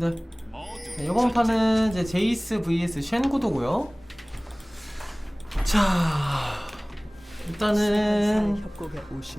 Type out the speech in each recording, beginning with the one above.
네. 자, 이번 판은 이제 제이스 vs 쉔 구도고요. 자, 일단은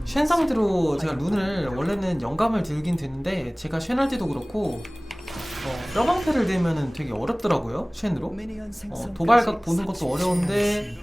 쉔 상대로 제가 룬을 원래는 영감을 들긴 드는데 제가 쉔할 때도 그렇고 어, 뼈방패를 대면은 되게 어렵더라고요 쉔으로. 어, 도발각 보는 것도 30초 어려운데.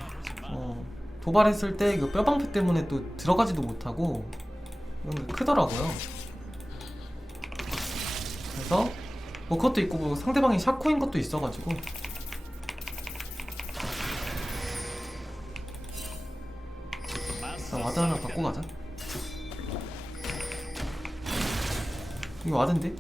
어, 도발했을 때 이거 뼈방패 때문에 또 들어가지도 못하고 이런 게 크더라고요. 그래서 뭐 그것도 있고 뭐 상대방이 샤코인 것도 있어가지고 자, 와드 하나 갖고 가자. 이거 와드인데?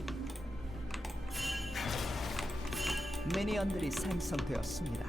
미니언들이 생성되었습니다.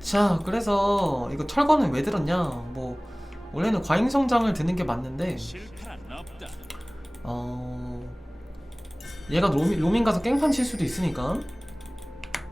자, 그래서 이거 철거는 왜 들었냐? 뭐 원래는 과잉 성장을 드는 게 맞는데 어 얘가 로밍, 로밍 가서 깽판 칠 수도 있으니까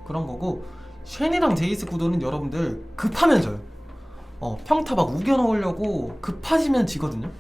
그런 거고 쉔이랑 제이스 구도는 여러분들 급하면 져요. 어 평타 막 우겨 넣으려고 급하시면 지거든요.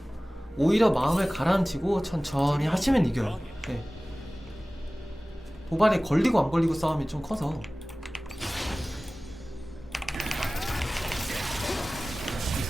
오히려 마음을 가라앉히고 천천히 하시면 이겨요. 네. 도발에 걸리고 안 걸리고 싸움이 좀 커서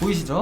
보이시죠?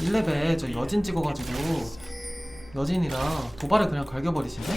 일레벨저 여진 찍어가지고 여진이랑 도발을 그냥 갈겨버리시네? 자,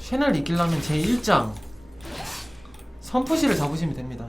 쉔을 이기려면 제1장 선푸시를 잡으시면 됩니다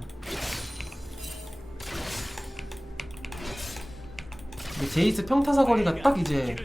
제이스 평타 사 거리가 딱 이제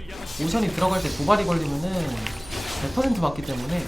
오션이 들어갈 때 도발이 걸리면은 100% 맞기 때문에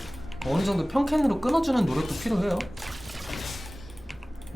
어느 정도 평캔으로 끊어주는 노력도 필요해요.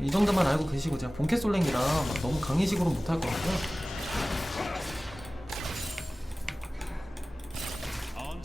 이 정도만 알고 계시고 제가 본캐 솔랭이라 막 너무 강의식으로 못할 것 같고요.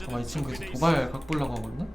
아마 이 친구 이제 도발 각 보려고 하거든요.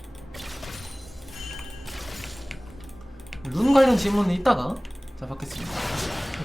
룬 관련 질문은 이따가 자 받겠습니다.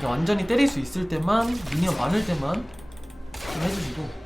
완전히 때릴 수 있을 때만 미니언 많을 때만 좀 해주시고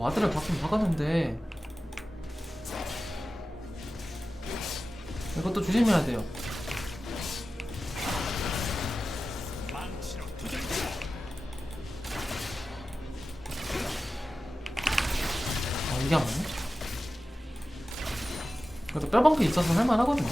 와드를 바꾼 박았는데 이것도 조심해야 돼요. 아, 이게 안 맞네? 그래도 뼈방패 있어서 할만하거든요.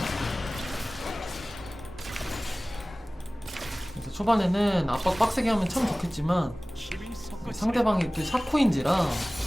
그래서 초반에는 압박 빡세게 하면 참 좋겠지만 상대방이 또 샤코인지라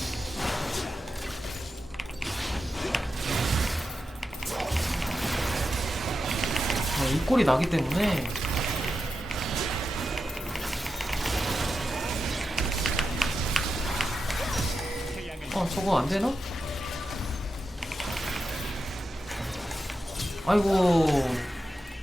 꼴이 나기 때문에 어 저거 안 되나? 아이고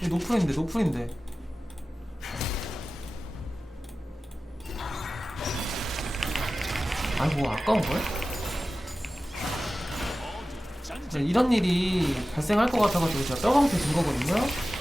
이거 노플인데 노플인데 아이고 아까운걸? 진짜 이런 일이 발생할 것 같아가지고 제가 뼈방패 준 거거든요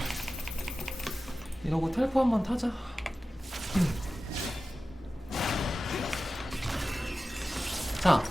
이러고 텔포 한번 타자 자,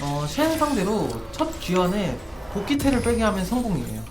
어, 쉔 상대로 첫 귀환에 복귀태를 빼게 하면 성공이에요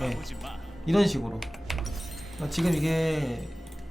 네. 이런 식으로 어, 지금 이게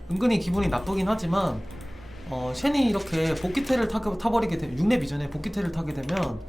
은근히 기분이 나쁘긴 하지만 어, 쉔이 이렇게 복귀태를 타, 타버리게 되면 6렙 이전에 복귀태를 타게 되면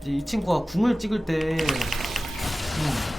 이제 이 친구가 궁을 찍을 때 음,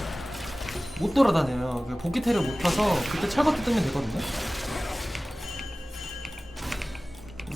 못 돌아다녀요. 그 복귀태를 못 타서 그때 철거도 뜨면 되거든요.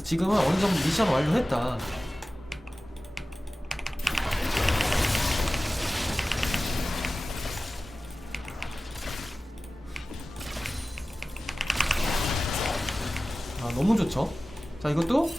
지금은 어느 정도 미션 완료했다. 아 너무 좋죠? 자 이것도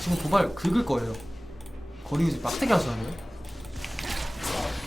지금 도발 긁을 거예요. 거리 유지 빡세게 하셔야 돼요.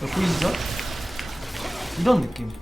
보이시죠? 이런 느낌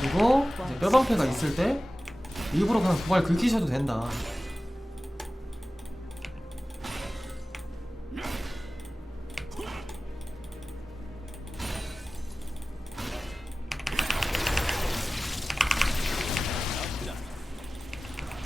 그리고 이제 뼈방패가 있을 때 일부러 그냥 도발 긁히셔도 된다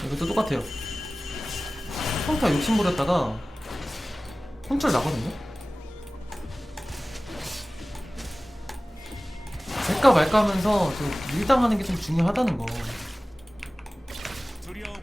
이것도 똑같아요. 평타 욕심 부렸다가 혼쭐 나거든요. 될까 말까 하면서 저 밀당하는 게 좀 중요하다는 거. 두려움을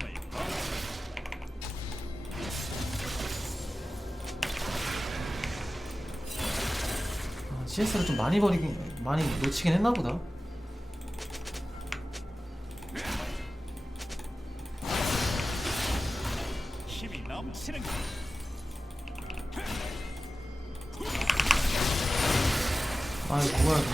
아, CS를 좀 많이 버리긴 많이 놓치긴 했나 보다.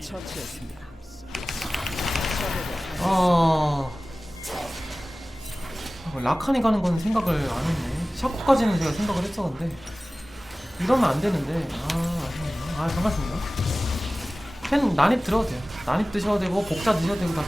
처치했습니다. 아. 아, 라칸이 가는 건 생각을 안 했네. 샤코까지는 제가 생각을 했었는데 이러면 안 되는데 아 아쉽네요. 아 반갑습니다. 팬 난입 들어도 돼요. 난입 드셔도 되고 복자 드셔도 되고 다.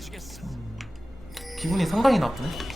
주겠어. 음, 기분이 상당히 나쁘네.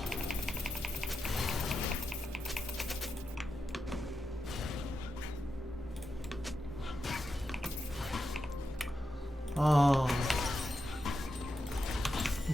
아.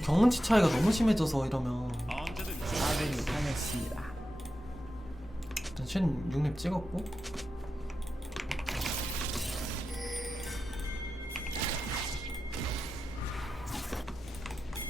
경험치 차이가 너무 심해져서 이러면. 아군이 당했습니다. 일단 쉔 6렙 찍었고.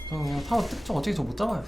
그냥 타워 뜯죠 어차피 저 못 잡아요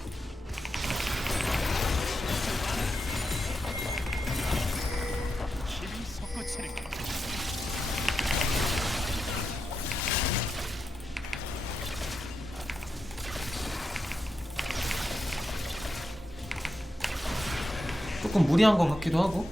조금 무리한 것 같기도 하고.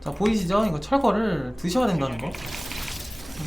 자 보이시죠? 이거 철거를 드셔야 된다는 거.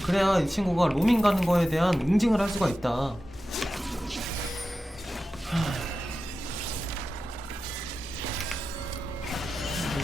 그래야 이 친구가 로밍 가는 거에 대한 응징을 할 수가 있다.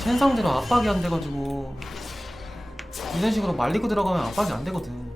쉔 상대로 압박이 안 돼가지고 이런 식으로 말리고 들어가면 압박이 안 되거든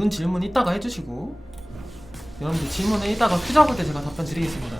룬 질문 이따가 해주시고 여러분들 질문은 이따가 큐 잡을 때 제가 답변 드리겠습니다.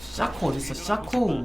샤코 어딨어 샤코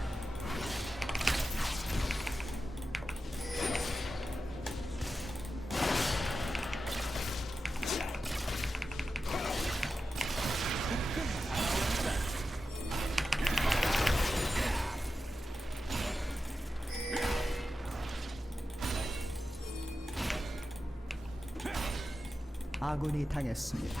아군이 당했습니다.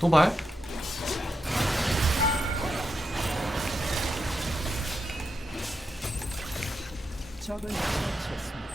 도발 적을 처치했습니다.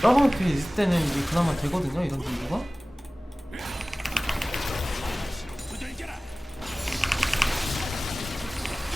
더블 피 있을 때는 이게 그나마 되거든요 이런 정도가.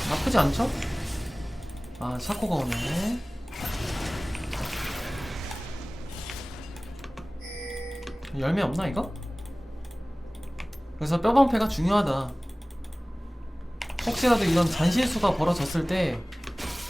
나쁘지 않죠? 아 샤코가 오네. 열매 없나 이거? 그래서 뼈방패가 중요하다. 혹시라도 이런 잔실수가 벌어졌을 때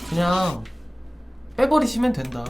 그냥 빼버리시면 된다.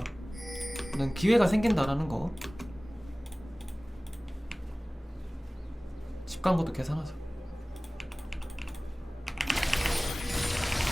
이런 기회가 생긴다라는 거. 집간 것도 계산하자.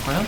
과연?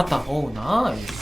갔다. 오, 나이스.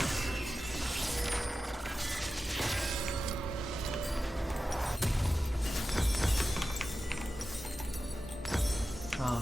아.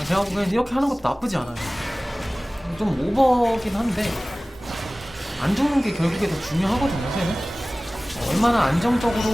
아, 제가 보기엔 이렇게 하는 것도 나쁘지 않아요. 좀 오버긴 한데, 안 죽는 게 결국에 더 중요하거든요, 쟤는. 어, 얼마나 안정적으로,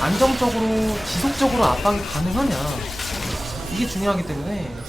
안정적으로, 지속적으로 압박이 가능하냐. 이게 중요하기 때문에,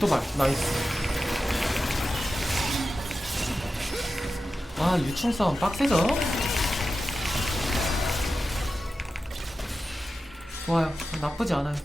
뒷도발 나이스. 아 유충 싸움 빡세죠? 좋아요. 나쁘지 않아요.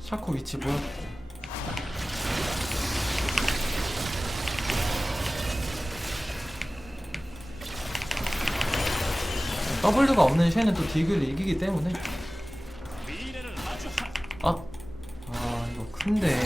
샤코 위치 보여 W가 없는 쉐는 또 딜을 이기기 때문에. 아, 아 이거 큰데.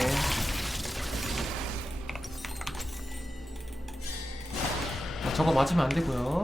아, 저거 맞으면 안 되고요.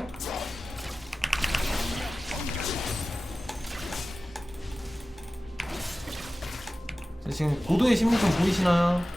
자, 지금 고도의 심리전 보이시나요?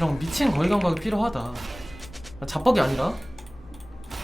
이런 미친 거리 감각이 필요하다. 아, 자뻑이 아니라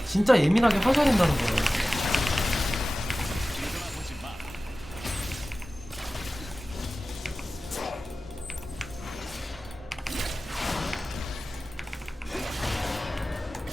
진짜 예민하게 하셔야 된다는 거예요.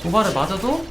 도발을 맞아도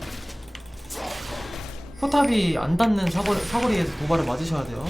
포탑이 안 닿는 사거리, 사거리에서 도발을 맞으셔야 돼요.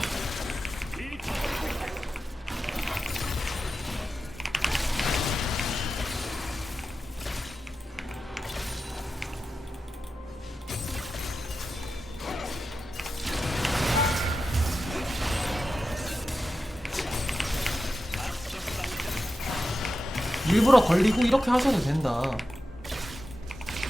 걸리고 이렇게 하셔도 된다.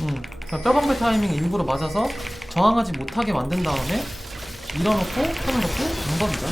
음, 뼈방패 타이밍 일부러 맞아서 저항하지 못하게 만든 다음에 밀어놓고 하는 것도 방법이다.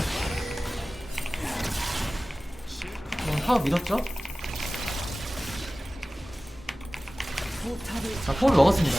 그럼 타워 밀었죠? 포탑을 자, 포를 먹었습니다.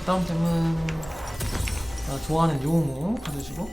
그 다음 템은 자, 좋아하는 요무 가주시고.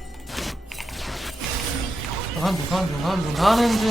가는 중 가는 중 가는 중 가는 중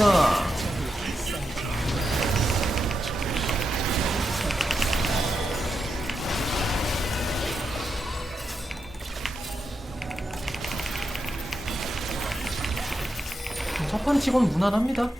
첫 판치고는 무난합니다. 자,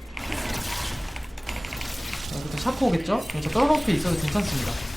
그때 샤코 오겠죠? 저 떨어놓게 있어도 괜찮습니다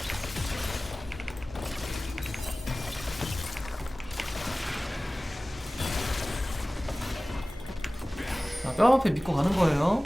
뼈 앞에 믿고 가는 거예요.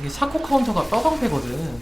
이게 샤코 카운터가 뼈 방패거든.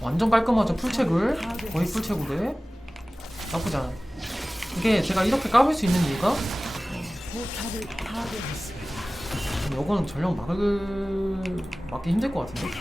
완전 깔끔하죠 풀체굴 거의 풀체굴에 나쁘지 않아 이게 제가 이렇게 까볼 수 있는 이유가 이거는 전령 막을 막기 힘들 것 같은데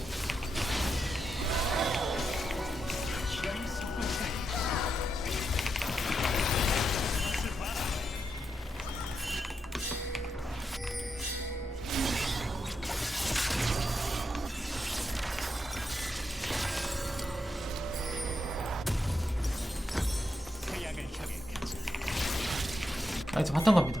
아 이제 바탕 갑니다.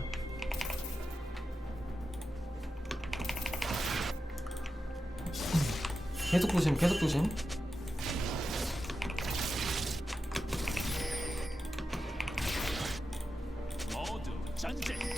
계속 조심 계속 조심.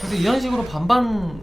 근데 이런 식으로 반반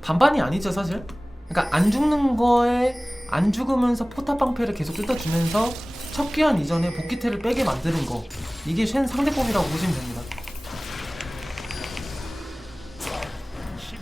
반반이 아니죠 사실? 그러니까 안 죽는 거에 안 죽으면서 포탑 방패를 계속 뜯어주면서 첫 귀환 이전에 복귀태를 빼게 만드는 거. 이게 쉔 상대법이라고 보시면 됩니다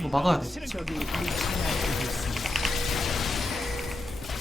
이거 막아야 돼.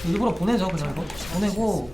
일부러 보내죠 그냥 이거? 보내고.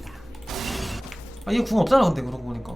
아얘궁 없잖아 근데 그러고 보니까.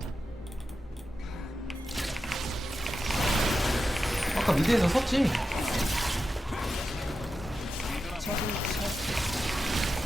아까 미드에서 섰지.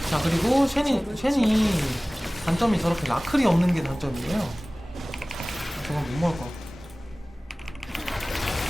자 그리고 쉔이 쉔이 단점이 저렇게 라클이 없는 게 단점이에요. 저건 못 먹을 거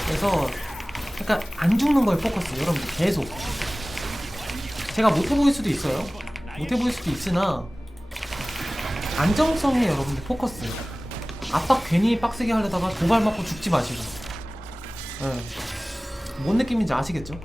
그래서 그러니까 안 죽는 거에 포커스 여러분 계속 제가 못해 보일 수도 있어요 못해 보일 수도 있으나 안정성에 여러분들 포커스 압박 괜히 빡세게 하려다가 도발 맞고 죽지 마시고 예. 뭔 느낌인지 아시겠죠?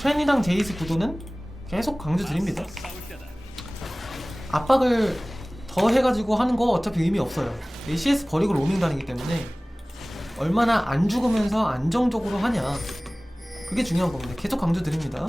쉔이랑 제이스 구도는 계속 강조 드립니다. 싸울 때다. 압박을 더 해가지고 하는 거 어차피 의미 없어요. 이 CS 버리고 로밍 다니기 때문에 얼마나 안 죽으면서 안정적으로 하냐 그게 중요한 겁니다. 계속 강조 드립니다.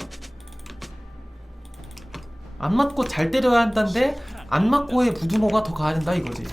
안 맞고 잘 때려야 한다는데 안 맞고의 부두모가 더 가야 된다 이거지.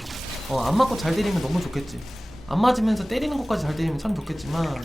어, 안 맞고 잘 때리면 너무 좋겠지. 안 맞으면서 때리는 것까지 잘 때리면 참 좋겠지만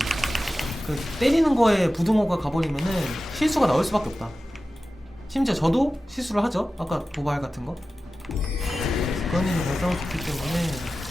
그 때리는 거에 부두모가 가버리면은 실수가 나올 수밖에 없다. 심지어 저도 실수를 하죠. 아까 도발 같은 거. 그런 일이 있기 때문에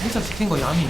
진짜 지킨 거 야미.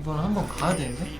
이건 한번 가야 되는데.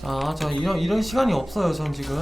자, 저 이런 이런 시간이 없어요. 전 지금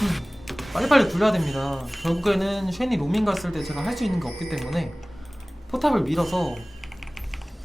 음, 빨리빨리 굴려야 됩니다. 결국에는 쉔이 로밍 갔을 때 제가 할 수 있는 게 없기 때문에 포탑을 밀어서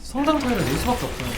성장 차이를 낼 수밖에 없어요.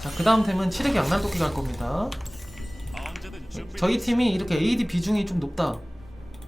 자, 그 다음 템은 치르기 양날도끼 갈 겁니다. 저희 팀이 이렇게 AD 비중이 좀 높다.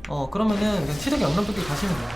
어 그러면은 그냥 치르기 양남도끼 가시면 돼요.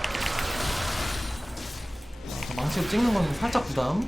망치로 찍는 거는 살짝 부담.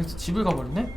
여기서 집을 가버리네?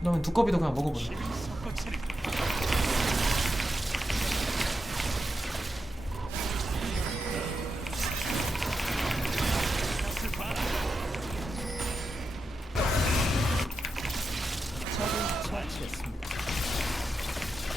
그러면 두꺼비도 그냥 먹어버려.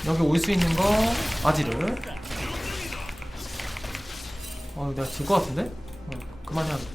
여기 올 수 있는 거 아지를. 어 내가 질 것 같은데? 어, 그만해야겠다.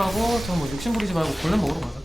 하고 저 뭐 욕심 부리지 말고 골렘 먹으러 가자.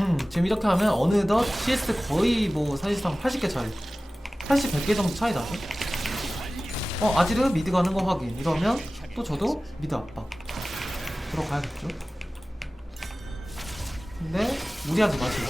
음, 지금 이렇게 하면 어느덧 CS 거의 뭐 사실상 80개 차이 80, 100개 정도 차이 나죠? 어 아지르 미드 가는 거 확인 이러면 또 저도 미드 압박 들어가야겠죠? 근데 무리하지 마시고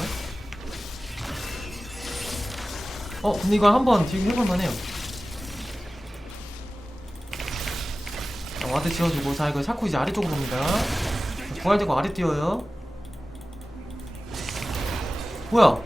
어 근데 이거 한번 지금 해볼만 해요 어, 와드 지워주고 자 이거 샤코 이제 아래쪽으로 옵니다. 부활되고 아래 뛰어요. 뭐야?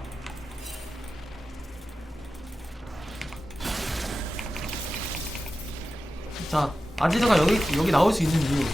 자 아지르가 여기 여기 나올 수 있는 이유.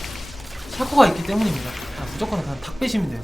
샤코가 있기 때문입니다. 자, 무조건 그냥 탁 빼시면 돼요.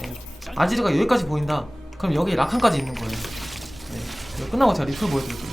네. 아지르가 여기까지 보인다? 그럼 여기 라칸까지 있는 거예요. 네. 이거 끝나고 제가 리플 보여드릴게요.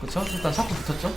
그쵸? 일단 샤코 붙었죠?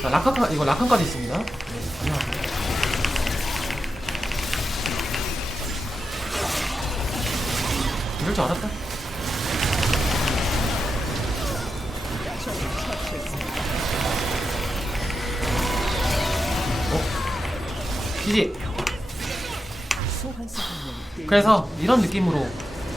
자, 라칸, 이거 라칸까지 있습니다. 네. 이럴 줄 알았다. 한명 게임 그래서 이런 느낌으로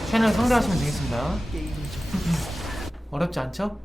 쉔을 상대하시면 되겠습니다. 어렵지 않죠?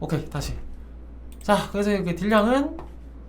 오케이, 다시. 자, 그래서 이렇게 딜량은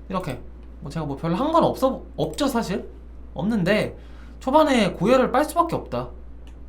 이렇게. 뭐 제가 뭐 별로 한 건 없어, 없죠, 사실? 없는데, 초반에 고열을 빨 수밖에 없다.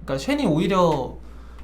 그러니까 쉔이 오히려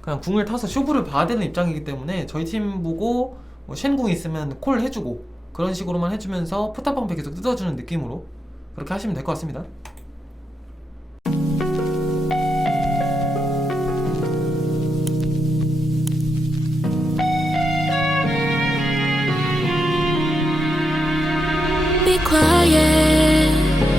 그냥 궁을 타서 쇼부를 봐야 되는 입장이기 때문에 저희 팀 보고 뭐 쉔궁 있으면 콜 해주고 그런 식으로만 해주면서 포탑방패 계속 뜯어주는 느낌으로 그렇게 하시면 될 것 같습니다.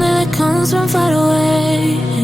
That comes from far away.